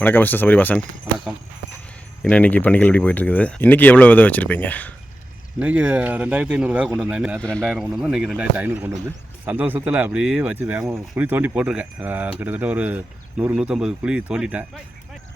வணக்கம் மிஸ்டர் சபரிவாசன். வணக்கம். என்ன இன்னைக்கு பணிகள் எப்படி போயிட்டு இருக்குது இன்றைக்கி எவ்வளோ விதை வச்சுருப்பீங்க? இன்றைக்கி ரெண்டாயிரத்தி ஐநூறு வேலை கொண்டு வந்தேன். நேற்று ரெண்டாயிரம் கொண்டு வந்தோம் இன்றைக்கி ரெண்டாயிரத்தி ஐநூறு கொண்டு வந்து சந்தோஷத்தில் அப்படியே வச்சு வேகம் குழி தோண்டி போட்டிருக்கேன். கிட்டத்தட்ட ஒரு நூறு நூற்றம்பது குழி தோண்டிட்டேன்.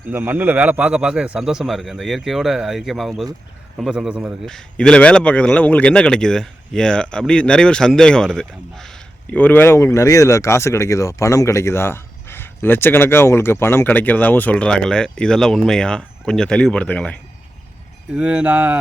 இந்த மண்ணில் வேலை பார்க்க பார்க்க சந்தோஷமாக இருக்குது அந்த இயற்கையோட ஐக்கியமாகும்போது ரொம்ப சந்தோஷமாக இருக்குது இதில் வேலை பார்க்கறதுனால உங்களுக்கு என்ன கிடைக்குது? அப்படி நிறைய பேர் சந்தேகம் வருது. ஆமாம் ஒருவேளை உங்களுக்கு நிறைய இதில் காசு கிடைக்குதோ பணம் கிடைக்குதா? லட்சக்கணக்காக உங்களுக்கு பணம் கிடைக்கிறதாவும் சொல்கிறாங்களே இதெல்லாம் உண்மையா? கொஞ்சம் தெளிவுபடுத்துங்களேன். இது நான்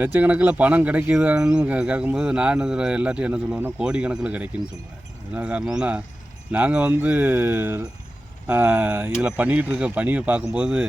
லட்சக்கணக்கில் பணம் கிடைக்குதான்னு கேட்கும்போது நான் இதில் எல்லாத்தையும் என்ன சொல்லுவேன்னா கோடி கணக்கில் கிடைக்குன்னு சொல்லுவேன். என்ன காரணம்னா நாங்கள் வந்து இதில் பண்ணிக்கிட்டு இருக்க பணியை பார்க்கும்போது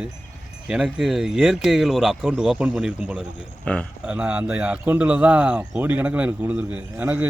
எனக்கு இயற்கைகள் ஒரு அக்கௌண்ட் ஓப்பன் பண்ணியிருக்கும் போல இருக்குது ஆனால் அந்த அக்கௌண்ட்டில் தான் கோடி கணக்கில் எனக்கு விழுந்திருக்கு. எனக்கு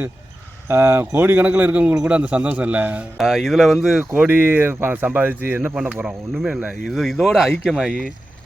கோடி கணக்கில் இருக்கவங்களுக்கு கூட அந்த சந்தோஷம் இல்லை. இதில் வந்து கோடி சம்பாதிச்சு என்ன பண்ண போகிறோம்? ஒன்றுமே இல்லை. இது இதோட ஐக்கியமாகி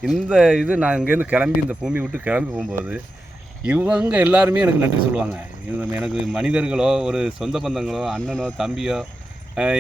இந்த இது நான் இங்கேருந்து கிளம்பி இந்த பூமி விட்டு கிளம்பி போகும்போது இவங்க எல்லாருமே எனக்கு நன்றி சொல்லுவாங்க. இவங்க எனக்கு மனிதர்களோ ஒரு சொந்த பந்தங்களோ அண்ணனோ தம்பியோ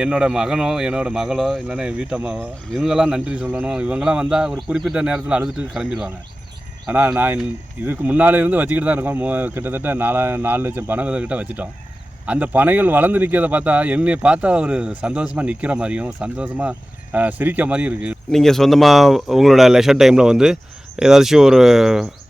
என்னோட மகனோ என்னோட மகளோ இல்லைன்னா என் வீட்டம்மாவோ இவங்கெல்லாம் நன்றி சொல்லணும். இவங்கெல்லாம் வந்தால் ஒரு குறிப்பிட்ட நேரத்தில் அழுதுட்டு கிளம்பிடுவாங்க. ஆனால் நான் இதுக்கு முன்னாலே இருந்து வச்சுக்கிட்டு தான் இருக்கோம். கிட்டத்தட்ட நாலா நாலு லட்சம் பணம் கிட்ட வச்சுட்டோம். அந்த பனைகள் வளர்ந்து நிற்கிறத பார்த்தா என்னை பார்த்தா ஒரு சந்தோஷமாக நிற்கிற மாதிரியும் சந்தோஷமாக சிரிக்க மாதிரியும் இருக்குது நீங்கள் சொந்தமாக உங்களோட லெஷர் டைமில் வந்து ஏதாச்சும் ஒரு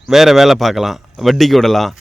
வேறு வேலை பார்க்கலாம் வட்டிக்கு விடலாம்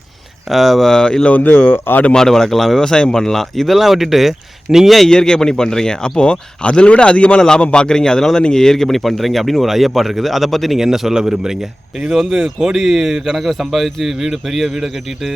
இல்லை வந்து ஆடு மாடு வளர்க்கலாம் விவசாயம் பண்ணலாம் இதெல்லாம் விட்டுட்டு நீங்கள் ஏன் இயற்கை பண்ணி பண்ணுறீங்க அப்போது அதில் விட அதிகமான லாபம் பார்க்குறீங்க அதனால தான் நீங்கள் இயற்கை பண்ணி பண்ணுறீங்க அப்படின்னு ஒரு ஐயப்பாடு இருக்குது. அதை பற்றி நீங்கள் என்ன சொல்ல விரும்புகிறீங்க இது வந்து கோடி கணக்கில் சம்பாதிச்சு வீடு பெரிய வீடை கட்டிட்டு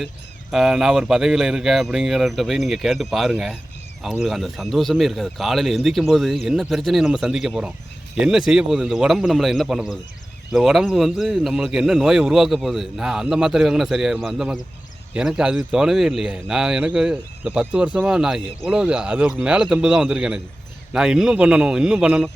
நான் ஒரு பதவியில் இருக்கேன் அப்படிங்கிறத போய் நீங்கள் கேட்டு பாருங்கள் அவங்களுக்கு அந்த சந்தோஷமே இருக்காது. காலையில் எந்திரிக்கும் போது என்ன பிரச்சனையை நம்ம சந்திக்க போகிறோம் என்ன செய்ய போகுது? இந்த உடம்பு நம்மளை என்ன பண்ண போகுது? இந்த உடம்பு வந்து நம்மளுக்கு என்ன நோயை உருவாக்க போகுது? நான் அந்த மாத்திரை வாங்கினா சரியாயிருமா அந்த மாதிரி எனக்கு அது தோணவே இல்லையே. நான் எனக்கு இந்த பத்து வருஷமாக நான் எவ்வளோ அதுக்கு மேலே தெம்பு தான் வந்திருக்கு எனக்கு. நான் இன்னும் பண்ணணும் இன்னும் பண்ணணும்.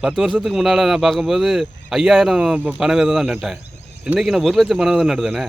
பத்து வருஷத்துக்கு முன்னால் நான் பார்க்கும்போது ஐயாயிரம் ப- பண தான் நட்டேன் இன்றைக்கி நான் ஒரு லட்சம் பண விதை நடுதானே?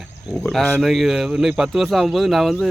இன்னைக்கு இன்னைக்கு பத்து வருஷம் ஆகும்போது நான் வந்து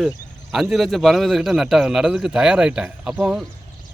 அஞ்சு லட்சம் பண விதை கிட்ட நட்ட நடதுக்கு தயாராகிட்டேன் அப்போ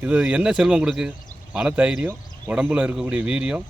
இது என்ன செல்வம் கொடுக்கு மனதைரியம் உடம்புல இருக்கக்கூடிய வீரியம்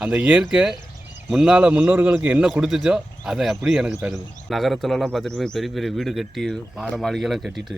அந்த இயற்கை முன்னால் முன்னோர்களுக்கு என்ன கொடுத்துச்சோ அதை அப்படியே எனக்கு தருது. நகரத்துலலாம் பார்த்துட்டு போய் பெரிய பெரிய வீடு கட்டி மாட மாளிகைலாம் கட்டிட்டு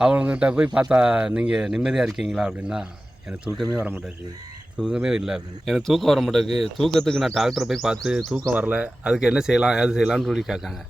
அவங்ககிட்ட போய் பார்த்தா நீங்கள் நிம்மதியாக இருக்கீங்களா? அப்படின்னா எனக்கு தூக்கமே வர மாட்டேங்குது தூக்கமே இல்லை. அப்படின்னு எனக்கு தூக்கம் வர மாட்டேங்குது. தூக்கத்துக்கு நான் டாக்டரை போய் பார்த்து தூக்கம் வரல. அதுக்கு என்ன செய்யலாம் ஏது செய்யலாம்னு சொல்லி கேட்காங்க.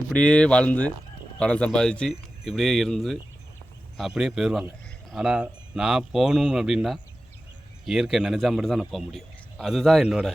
இப்படியே வாழ்ந்து பணம் சம்பாதிச்சு இப்படியே இருந்து அப்படியே போயிடுவாங்க ஆனால் நான் போகணும் அப்படின்னா இயற்கை நினச்சா மட்டும் தான் நான் போக முடியும். அதுதான் என்னோட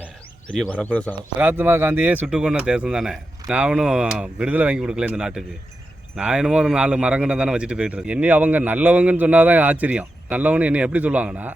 பெரிய வரப்பிரசாதம். மகாத்மா காந்தியே சுட்டு கொண்ட தேசம் தானே? நான் ஒன்றும் விடுதலை வாங்கி கொடுக்கல இந்த நாட்டுக்கு. நான் என்னமோ ஒரு நாலு மரங்கன்னு தானே வச்சுட்டு போயிட்டு இருக்கேன். என்னையும் அவங்க நல்லவங்கன்னு சொன்னால் தான் ஆச்சரியம். நல்லவன்னு என்னை எப்படி சொல்லுவாங்கன்னா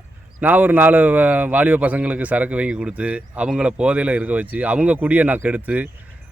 நான் ஒரு நாலு வ- வாலிப பசங்களுக்கு சரக்கு வாங்கி கொடுத்து அவங்கள போதையில் இருக்க வச்சு அவங்க குடியை நான் கெடுத்து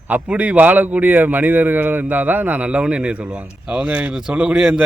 அப்படி வாழக்கூடிய மனிதர்கள் இருந்தால் தான் நான் நல்லவன்னு என்னைய சொல்லுவாங்க. அவங்க இப்போ சொல்லக்கூடிய இந்த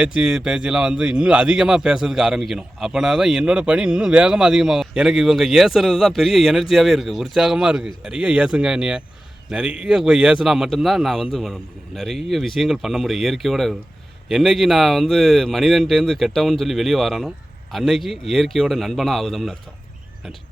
ஏச்சு பேச்செல்லாம் வந்து இன்னும் அதிகமாக பேசுறதுக்கு ஆரம்பிக்கணும். அப்போனா தான் என்னோட பணி இன்னும் வேகமாக அதிகமாகும். எனக்கு இவங்க ஏசுறது தான் பெரிய எனர்ஜியாகவே இருக்குது உற்சாகமாக இருக்குது நிறைய ஏசுங்க என்னைய. நிறைய போய் ஏசுனா மட்டும்தான் நான் வந்து நிறைய விஷயங்கள் பண்ண முடியும். இயற்கையோடு. என்னைக்கு நான் வந்து மனிதன்ட்டேருந்து கெட்டவன்னு சொல்லி வெளியே வரானோ அன்னைக்கு இயற்கையோட நண்பனாக ஆகுதம்னு அர்த்தம். நன்றி.